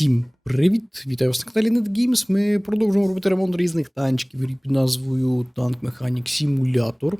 Всім привіт! Вітаю вас на каналі NetGames. Ми продовжуємо робити ремонт різних танчиків під назвою Танк Механік Симулятор.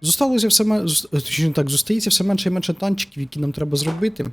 Зосталося все мен... точніше так, зостається все менше і менше танчиків, які нам треба зробити.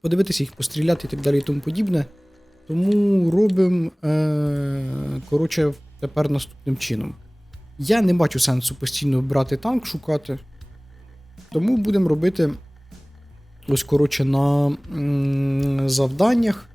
Подивитися їх, постріляти і так далі і тому подібне. Тому робимо, е... коротше, тепер наступним чином. Я не бачу сенсу постійно брати танк, шукати. Тому будемо робити ось, коротше, на завданнях.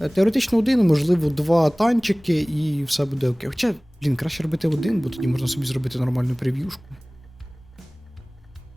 Е, Теоретично один, можливо, два танчики, і все буде окей. Хоча, блін, краще робити один, бо тоді можна собі зробити нормальну прев'юшку.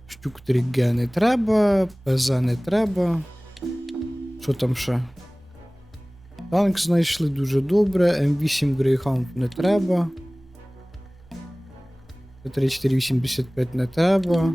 Штук 3G не треба, ПЗ не треба. Що там ще? Танк знайшли дуже добре, М8 Greyhound не треба. Т-3485 не треба.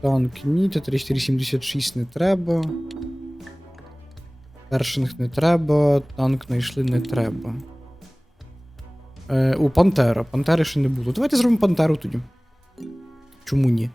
Танк ні, Т-3476 не треба. Першинг не треба, танк знайшли не треба. Е, о, Пантера. Пантери ще не було. Давайте зробимо Пантеру тоді. Чому ні?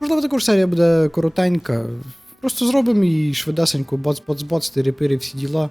Можливо, також серія буде коротенька. Просто зробимо її швидесенько, бац-бац-бац, тири-пири, всі діла.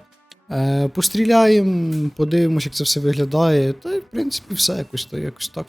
Е, постріляємо, подивимося, як це все виглядає. Та, в принципі, все якось, то, якось так.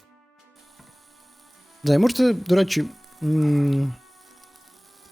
Да, можете, до речі,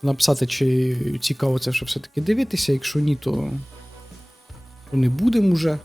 написати, чи цікаво це що все-таки дивитися. Якщо ні, то, то не будемо вже.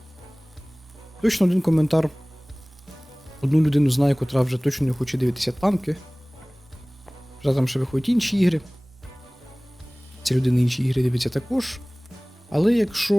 Точно один коментар. Одну людину знаю, котра вже точно не хоче дивитися танки. Вже там ще виходять інші ігри. Ці людини інші ігри дивляться також. Але якщо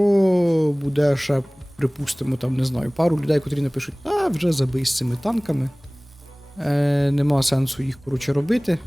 буде ще, припустимо, там, не знаю, пару людей, котрі напишуть, а вже забий з цими танками. Е, нема сенсу їх, коротше, робити.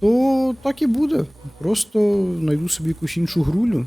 То так і буде. Просто знайду собі якусь іншу грулю.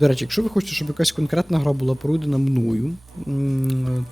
До речі, якщо ви хочете, щоб якась конкретна гра була пройдена мною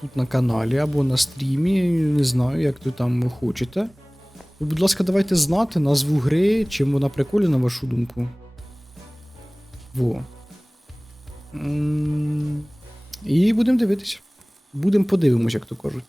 тут на каналі або на стрімі, не знаю, як ви там хочете. То, будь ласка, давайте знати назву гри, чим вона прикольна, на вашу думку. Во. І будемо дивитися. Будемо подивимось, як то кажуть.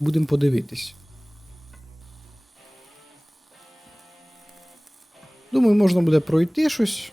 Будемо подивитись. Думаю, можна буде пройти щось.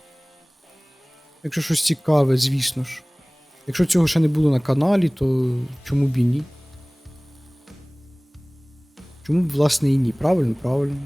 Якщо щось цікаве, звісно ж. Якщо цього ще не було на каналі, то чому б і ні? Чому б, власне, і ні? Правильно, правильно.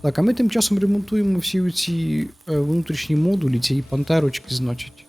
Так, а ми тим часом ремонтуємо всі ці е, внутрішні модулі, цієї пантерочки, значить.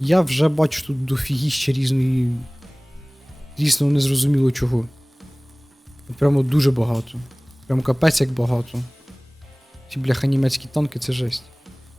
Я вже бачу тут дофігіще різної. Дійсно, незрозуміло чого. Прямо дуже багато. Прямо капець як багато. Ці бляха німецькі танки це жесть.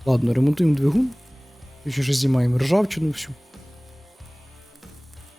Ладно, ремонтуємо двигун. Ще ще знімаємо ржавчину всю.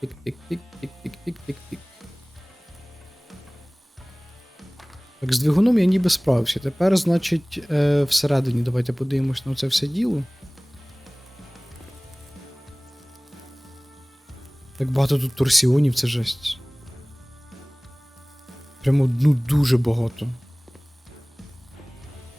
Тик-тик-тик-тик-тик-тик-тик-тик. Так, з двигуном я ніби справився. Тепер, значить, е, всередині давайте подивимось на це все діло. Так багато тут торсіонів, це жесть. Прямо ну дуже багато.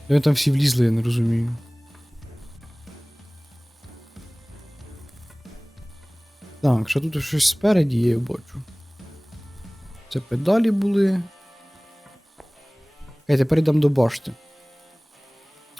Вони там всі влізли, я не розумію. Так, що тут щось спереді є, я бачу. Це педалі були. Окей, тепер йдемо до башти.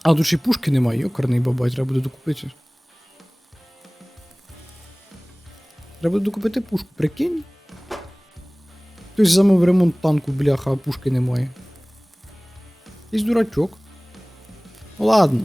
А, тут ще й пушки немає, йокарний бабай, треба буде докупити. Треба докупити пушку, прикинь. Хтось замов ремонт танку, бляха, а пушки немає. Якийсь дурачок. Ну ладно.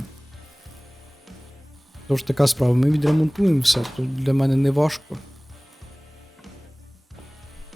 Тож така справа, ми відремонтуємо все, тут для мене не важко.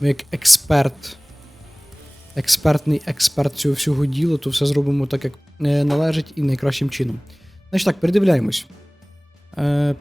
Ми як експерт. Експертний експерт цього всього діла, то все зробимо так, як е, належить і найкращим чином. Значить так, передивляємось. Е,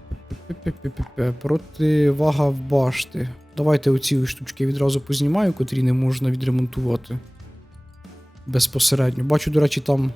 Противага в башти. Давайте оці штучки відразу познімаю, котрі не можна відремонтувати. Безпосередньо. Бачу, до речі, там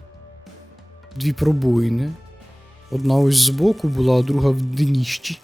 дві пробоїни. Одна ось збоку була, а друга в дніщі.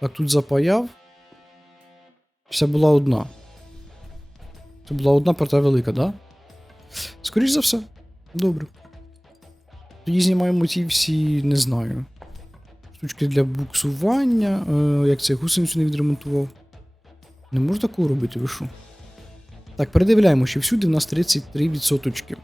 Так, тут запаяв. Це була одна. Це була одна, проте велика, да? Скоріш за все. Добре. Тоді знімаємо ці всі, не знаю. Штучки для буксування. Е, як це гусеницю не відремонтував. Не можу такого робити, ви що? Так, передивляємо, що всюди в нас 33%.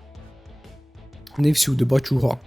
Не всюди бачу гак.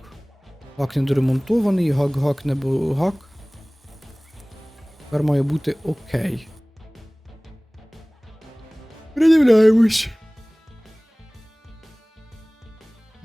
Гак недоремонтований, гак-гак не гак. Тепер має бути окей. Придивляємось.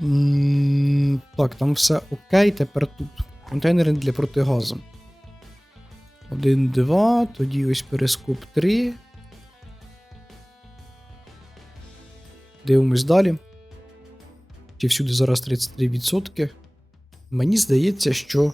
М, Так, там все окей, тепер тут. Контейнери для протигазу. Один, два, тоді ось перископ 3. Дивимось далі. Чи всюди зараз 33%. Мені здається, що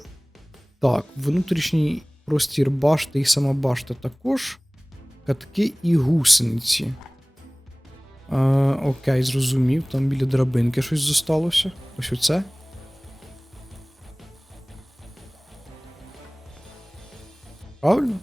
так, внутрішній простір башти і сама башта також. Катки і гусениці. Е, окей, зрозумів. Там біля драбинки щось зосталося. Ось оце. Правильно?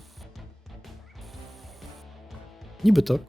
Ніби так.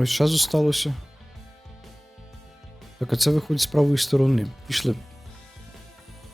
Ось ще зосталося. Так, а це виходить з правої сторони. Пішли.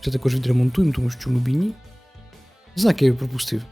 Це також відремонтуємо, тому що чому б і ні. Як я його пропустив.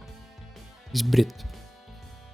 Якийсь бред.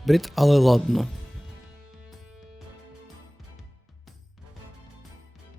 Бред, але ладно.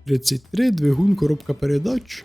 33, двигун, коробка передач.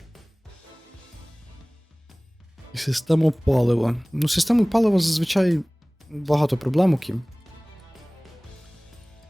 І система палива. Ну, система палива зазвичай багато проблем окрім.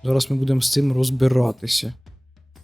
Зараз ми будемо з цим розбиратися.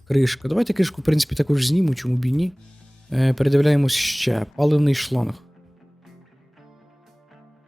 Кришка. Давайте кришку, в принципі, також зніму, чому б і ні. Е, передивляємось ще. Паливний шланг.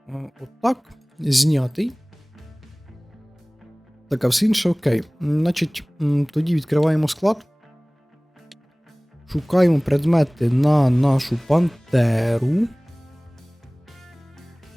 Е, Отак. Знятий. Так, а все інше окей. Значить, тоді відкриваємо склад. Шукаємо предмети на нашу пантеру.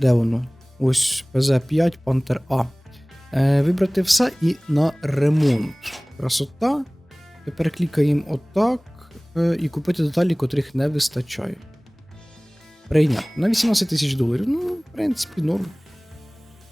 Де воно? Ось ПЗ5, Пантер А. Е, вибрати все і на ремонт. Красота. Тепер клікаємо отак. Е, і купити деталі, котрих не вистачає. Прийняти. На 18 тисяч доларів. Ну, в принципі, норм.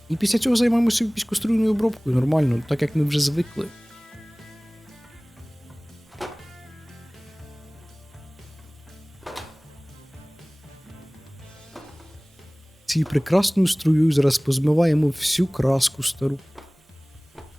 І після цього займаємося піскоструйною обробкою нормально, так як ми вже звикли. Цією прекрасною струєю зараз позмиваємо всю краску стару.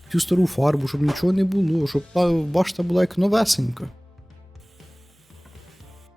Всю стару фарбу, щоб нічого не було, щоб та башта була як новесенька.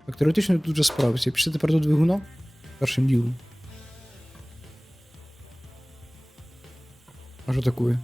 Так, теоретично я тут вже справився. Пішли тепер до двигуна першим ділом. А що таке?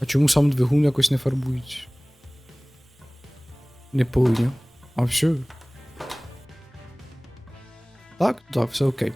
А чому сам двигун якось не фарбується? Не поняв. А все. Так, так, все окей.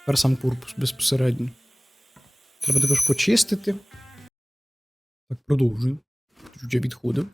Тепер сам корпус безпосередньо. Треба також почистити. Так, продовжуємо. Чуть я відходив.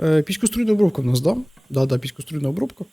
Е, піськоструйна обробка в нас, да? Да, да, піськоструйна обробка.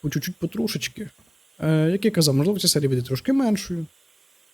По чуть-чуть потрошечки. Е, як я казав, можливо, ця серія буде трошки меншою.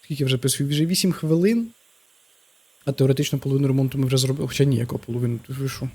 Скільки вже писав, вже 8 хвилин. А теоретично половину ремонту ми вже зробили. Хоча ні, яка половину, ти ви що?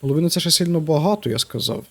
Половина це ще сильно багато, я сказав.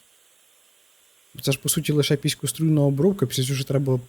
Це ж, по суті, лише піськоструйна обробка, після цього треба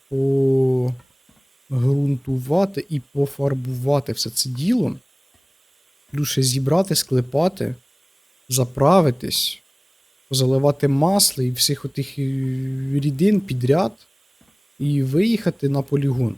погрунтувати і пофарбувати все це діло. Плюс зібрати, склепати, заправитись, заливати масло і всіх отих е, рідин підряд, і виїхати на полігон.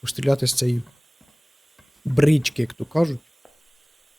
Постріляти з цієї брички, як то кажуть.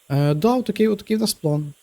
Е, да, отакий, отакий в нас план.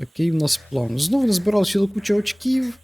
Такий в нас план. Знову назбирав цілу кучу очків.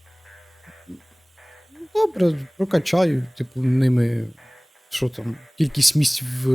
Добре, прокачаю, типу, ними. Що там, кількість місць в.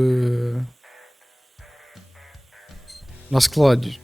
На складі.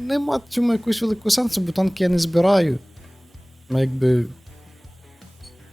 Нема цьому якогось великого сенсу, бо танки я не збираю. А якби.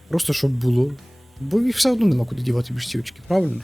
Просто щоб було. Бо їх все одно нема куди дівати більш ці очки, правильно?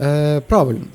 Е, правильно.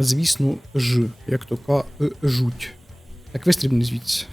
Звісно, ж, як то ка е. Так, вистрібни звідси.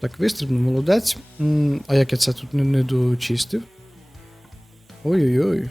Так, вистрібно, молодець. А як я це тут не, не дочистив? Ой-ой-ой.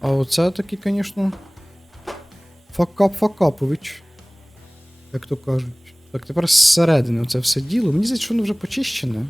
А оце такий, звісно. Факап Факапович. Як то кажуть. Так, тепер зсередини оце все діло. Мені здається, що воно вже почищене.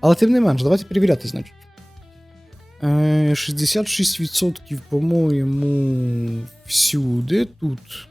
Але тим не менш, давайте перевіряти, значить. Е, 66%, по-моєму, всюди. Тут.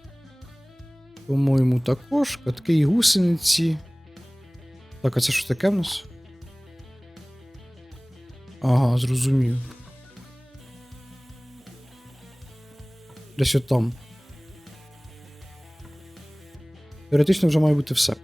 По-моєму, також. Катки і гусениці. Так, а це що таке в нас? Ага, зрозумів. Десь отам. Теоретично вже має бути все.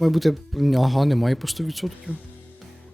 Має бути. Ага, немає по 100%.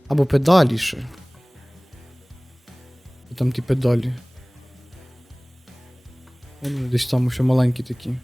Або педалі ще. Там ті педалі. Вони десь там ще маленькі такі.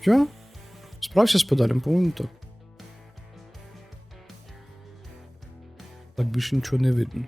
Що? Справся з педалем, по-моєму, так. Так більше нічого не видно.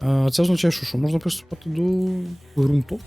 А, це означає, що, що можна приступати до ґрунту.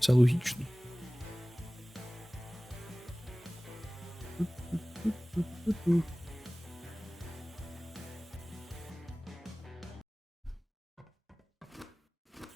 Це логічно.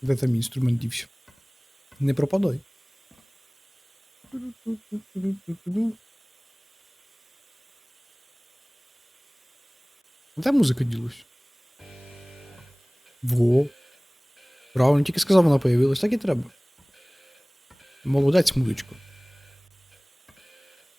Де там інструмент дівся? Не пропадай. Де музика ділась? Во. Правильно, тільки сказав, вона появилась, так і треба. Молодець, музичко.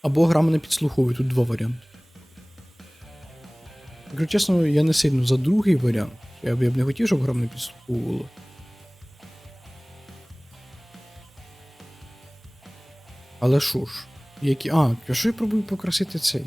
Або гра мене підслуховує, тут два варіанти. Якщо чесно, я не сильно за другий варіант. Я б, я б не хотів, щоб гра мене підслуховувала. Але що ж? Які. А, а що я пробую покрасити цей?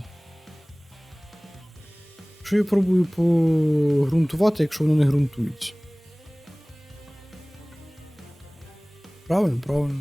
Що я пробую погрунтувати, якщо воно не ґрунтується? Правильно, правильно.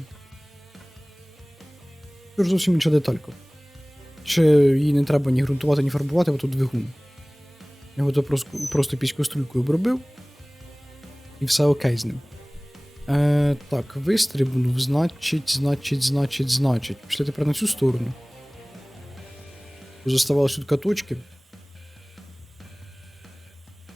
Це ж зовсім інша деталька. Ще її не треба ні ґрунтувати, ні фарбувати, бо тут двигун. Я його то просто, просто піськострюлькою обробив. І все окей з ним. Е, так, вистрибнув, значить, значить, значить, значить. Пішли тепер на цю сторону. Заставалися тут каточки.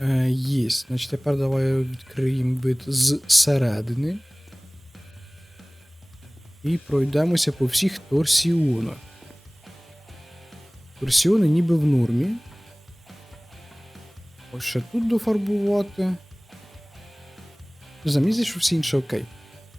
Е, єсть. Значить, тепер давай відкриємо вид з середини. І пройдемося по всіх торсіонах. Торсіони ніби в нормі. Ось ще тут дофарбувати. Замізить, що всі інші окей.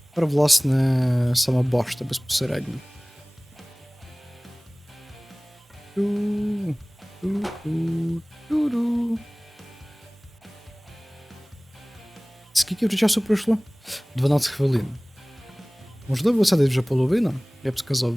Тепер, власне, сама башта безпосередньо. Ту, ту, ту, ту-ду. Скільки вже часу пройшло? 12 хвилин. Можливо, це десь вже половина, я б сказав.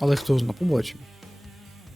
Але хто зна, побачимо.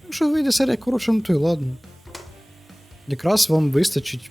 Якщо вийде серія коротша, ну то й ладно. Якраз вам вистачить.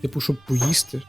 Типу, щоб поїсти.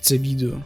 Це відео.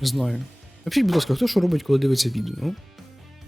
Не знаю. Напишіть, будь ласка, хто що робить, коли дивиться відео? Ну?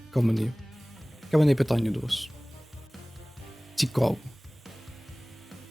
Яке в мене? Яке мене є питання до вас? Цікаво.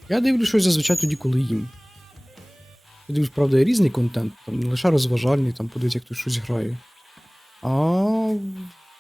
Я дивлюсь щось зазвичай тоді, коли їм. Я дивлюсь, правда, різний контент, там не лише розважальний, там подивіться, як хтось щось грає. А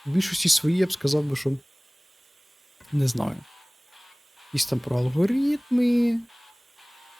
в більшості свої я б сказав би, що. Не знаю. Якісь там про алгоритми.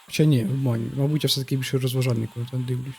Хоча ні, обманю. Мабуть, я все-таки більше розважальний контент дивлюсь.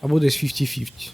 Або десь 50-50.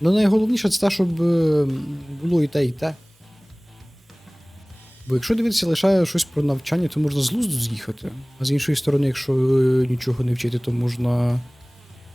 Ну, найголовніше це те, щоб е, було і те, і те. Бо якщо дивитися лише щось про навчання, то можна з глузду з'їхати. А з іншої сторони, якщо е, нічого не вчити, то можна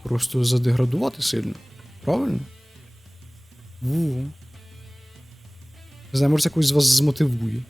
просто задеградувати сильно. Правильно? Ву. Не знаю, може це когось з вас змотивує.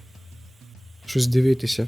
Щось дивитися.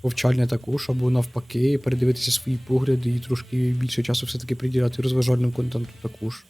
Повчальне також, або навпаки, передивитися свої погляди і трошки більше часу все-таки приділяти розважальному контенту також.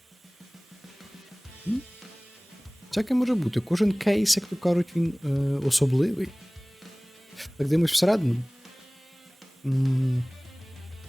Всяке може бути. Кожен кейс, як то кажуть, він е, особливий. Так дивимось всередину.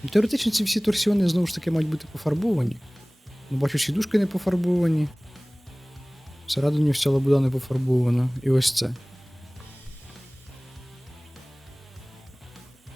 М, Теоретично ці всі торсіони знову ж таки мають бути пофарбовані. Ну, бачу, сідушки не пофарбовані. Всередині вся лабуда не пофарбована. І ось це.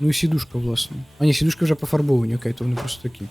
Ну і сідушка, власне. А ні, сідушки вже пофарбовані, окей, то вони просто такі.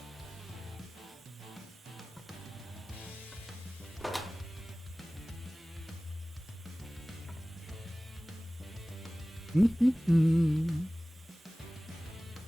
М-м-м.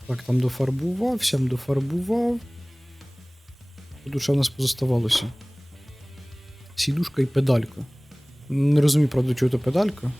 Так, там дофарбував, сям дофарбував. Тут ще в нас позоставалося. Сідушка і педалька. Не розумію, правда, чого це педалька.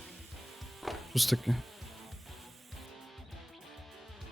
Що таке?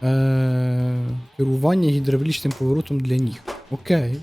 Е, керування гідравлічним поворотом для ніг. Окей.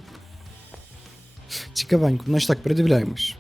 Цікавенько. Значить так, передивляємось.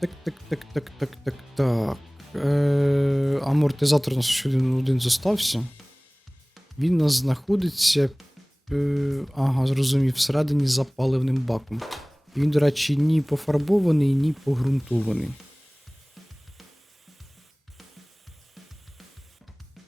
Так, так, так, так, так, так, так. Е, амортизатор у нас один, один зостався. Він у нас знаходиться. Е, ага, зрозумів, всередині за паливним баком. Він, до речі, ні пофарбований, ні погрунтований.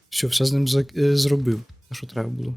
Все, все з ним е, зробив, що треба було.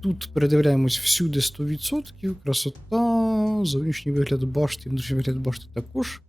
Тут передивляємось всюди 100%, красота, зовнішній вигляд башти, внутрішній вигляд башти також.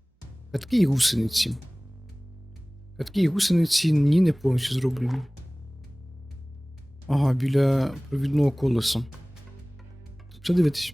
Катки і гусениці. Катки і гусениці ні не повністю зроблені. Ага, біля провідного колеса. Що дивитись?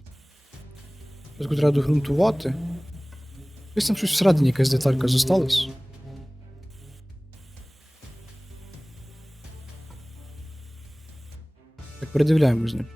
Спочатку треба догрунтувати. Ось там щось всередині якась деталька зосталась. Так, передивляємось з ним.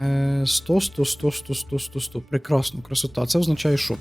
Е, 100, 100, 100, 100, 100, 100, 100. Прекрасно, красота. Це означає що?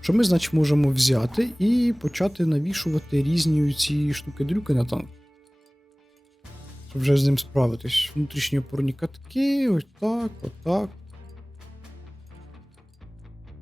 Що ми, значить, можемо взяти і почати навішувати різні ці штуки-дрюки на танк. Щоб вже з ним справитись. Внутрішні опорні катки, ось так, отак.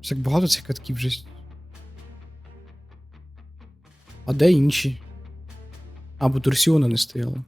Ось як багато цих катків вже. А де інші? Або торсіони не стояли.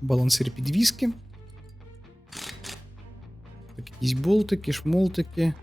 Балансир підвіски. Так, якісь болтики, шмолтики.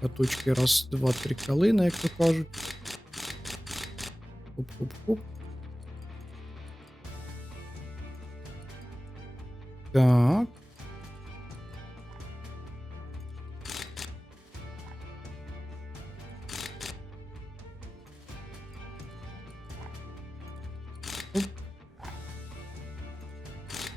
Каточки раз, два, три калина, як то кажуть. Хоп-хоп-хоп. Так.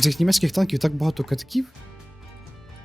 Цих німецьких танків так багато катків.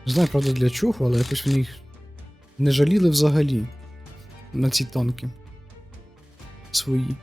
Не знаю, правда, для чого, але якось вони їх не жаліли взагалі на ці танки. Свої.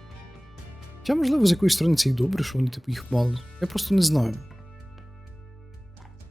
Хоча, можливо, з якоїсь сторони це і добре, що вони типу їх мали. Я просто не знаю.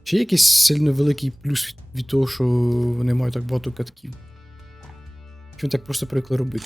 Чи є якийсь сильно великий плюс від, від того, що вони мають так багато катків? Вони так просто привикли робити?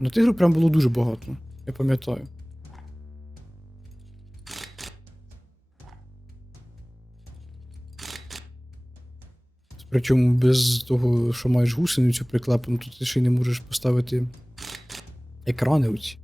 На тигру прям було дуже багато, я пам'ятаю. Причому без того, що маєш гусеницю приклепану, то ти ще й не можеш поставити екрани оці.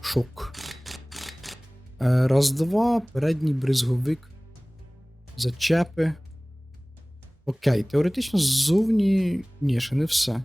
Шок. Е, Раз, два, передній бризговик. Зачепи. Окей, теоретично ззовні. Ні, ще не все.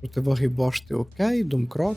Противаги башти окей, домкрат.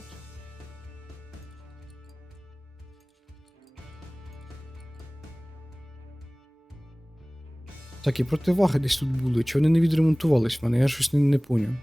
Так, і противаги десь тут були. Чи вони не відремонтувались в мене? Я щось не, не поняв.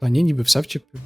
Та ні, ніби все вчепив.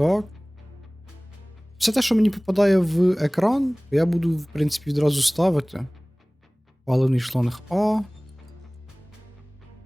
Так. Все те, що мені попадає в екран, то я буду, в принципі, відразу ставити. Паливний шланг А.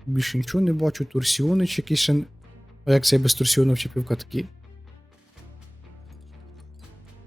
Більше нічого не бачу. Торсіонич якийсь ще. А як це я без торсіону вчепив катки?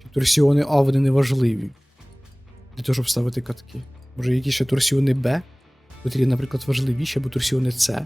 Чи Торсіони А вони не важливі. Для того, щоб ставити катки. Може, якісь ще торсіони Б, котрі, наприклад, важливіші, або торсіони С.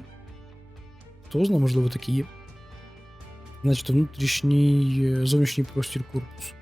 Хто знає, можливо, такі є. Значить, внутрішній е, зовнішній простір корпусу.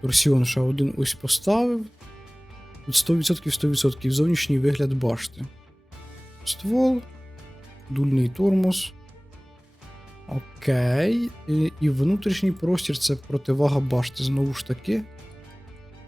Торсіон ще один ось поставив. Тут 100% 100% зовнішній вигляд башти. Ствол, дульний тормоз. Окей. І, і внутрішній простір це противага башти. Знову ж таки.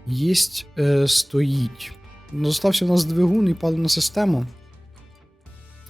Єсть, е, стоїть. Зостався у нас двигун і паливна система.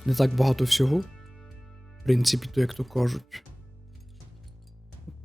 Не так багато всього. В принципі, то як то кажуть.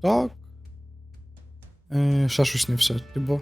Так. Е, ще щось не все. Типу.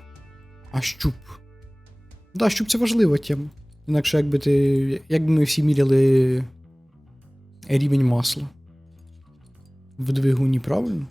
А щуп. Да, щуп це важлива тема. Інакше, якби ти. Якби ми всі міряли рівень масла. В двигуні, правильно?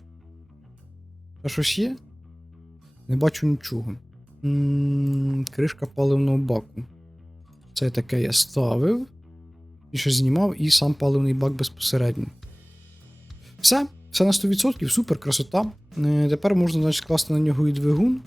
А щось є? Не бачу нічого. М, Кришка паливного баку. Це таке я ставив. І щось знімав, і сам паливний бак безпосередньо. Все, все на 100%, супер, красота. Е, Тепер можна значить, класти на нього і двигун,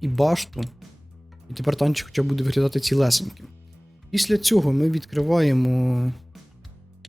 і башту. І тепер танчик хоча б буде виглядати цілесеньким. Після цього ми відкриваємо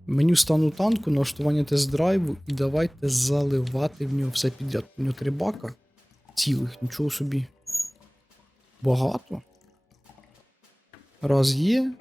меню стану танку, налаштування тест-драйву, і давайте заливати в нього все підряд. У нього три бака цілих, нічого собі. Багато. Раз є.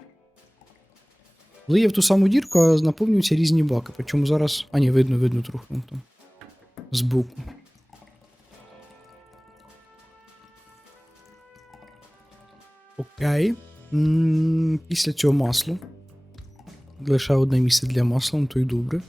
Лиє в ту саму дірку, а наповнюються різні баки. Причому зараз. А, ні, видно, видно трохи там. Збоку. Окей. Після цього масло. Лише одне місце для масла, ну то й добре.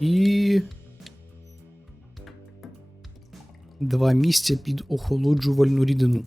І. Два місця під охолоджувальну рідину.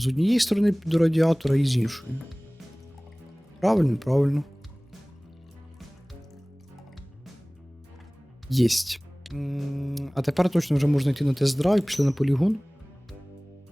З однієї сторони під радіатора і з іншої. Правильно, правильно. Єсть. А тепер точно вже можна йти на тест-драйв, пішли на полігон.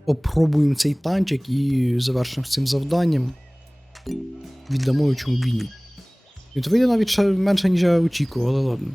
Опробуємо цей танчик і завершимо з цим завданням. Віддамо чому бійні. То вийде навіть менше, ніж я очікував, але ладно.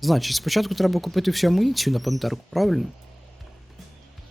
Значить, спочатку треба купити всю амуніцію на пантерку, правильно?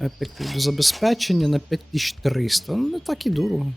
Епік до забезпечення на 5300. Ну, не так і дорого.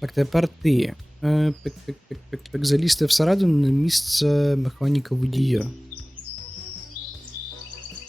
Так, тепер ти. Е, Пик, пик, пик, пик, пик. Залізти всередину на місце механіка водія.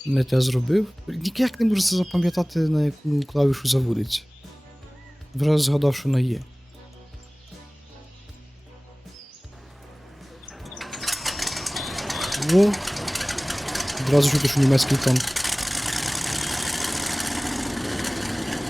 Не те зробив. Ніяк не можу це запам'ятати, на яку клавішу заводиться. Вже згадав, що вона є. Во. Одразу чути, що німецький танк.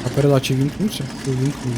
А передачі вімкнуться? То вімкнули.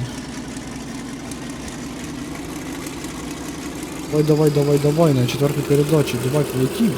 Давай, давай, давай, давай, на четвертій передачі, давай полетів.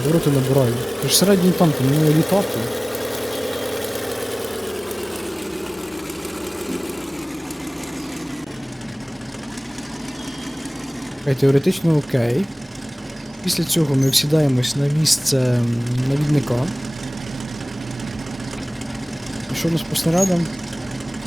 Обороти набираю. Це ж середній танк, не літати. Окей, теоретично окей. Після цього ми всідаємось на місце навідника. Що у нас по снарядам?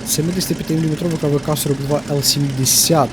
75 мм КВК-42 Л-70.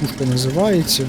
Пушка називається.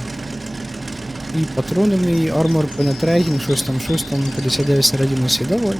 І патрони в неї, Armor Penetrating, щось там, щось там, 59 снарядів нас є, давай.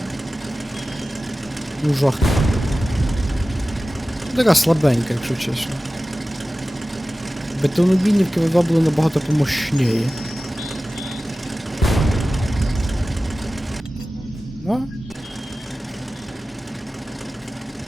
Ну жах. Така слабенька, якщо чесно. Бетонобійні в КВ2 були набагато помощніє. А?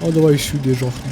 О, давай сюди жахне.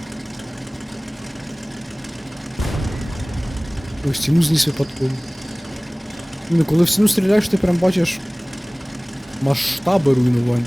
Ось стіну зніс випадково. Ну, коли в стіну стріляєш, ти прям бачиш масштаби руйнувань.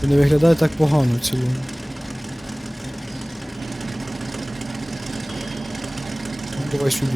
Це не виглядає так погано в цілому. Ну, Давай сюди.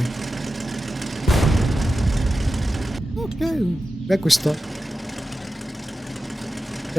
Окей, якось так.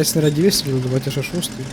П'ять снарядів вистрілили, давайте ще шостий.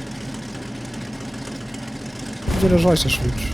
Заряджайся швидше.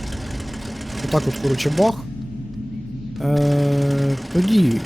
Отак от, коротше, бах. Е, тоді.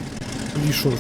Тоді що ж?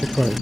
Чекай.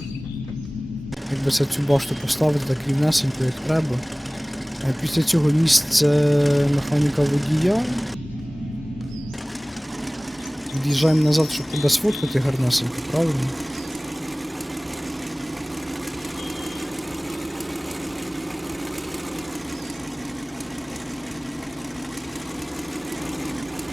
Якби це цю башту поставити так рівнесенько, як треба. Е, після цього місце механіка водія. Від'їжджаємо назад, щоб тебе сфоткати гарнесенько, правильно?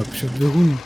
Так, все, двигун.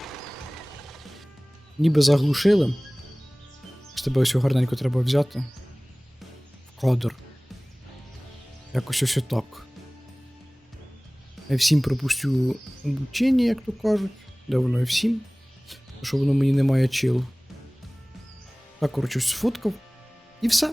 Ніби заглушили. З тебе ось гарненько треба взяти. В кадр. Якось ось отак. F7 пропустю обучення, як то кажуть. Де воно F7? Тому що воно мені не має чил. Так, коротше, сфоткав. І все.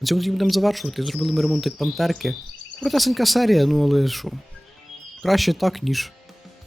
На цьому тоді будемо завершувати. Зробили ми ремонтик пантерки. Протесенька серія, ну але що? Краще так, ніж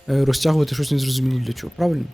розтягувати щось незрозуміло для чого, правильно?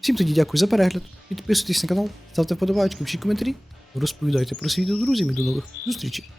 Всім тоді дякую за перегляд. Підписуйтесь на канал, ставте вподобайки, пишіть коментарі, розповідайте про свій до друзям і до нових зустрічей.